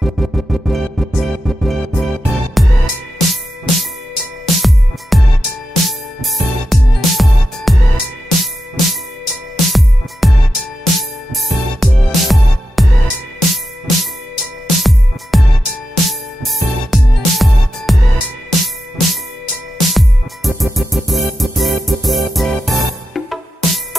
Thank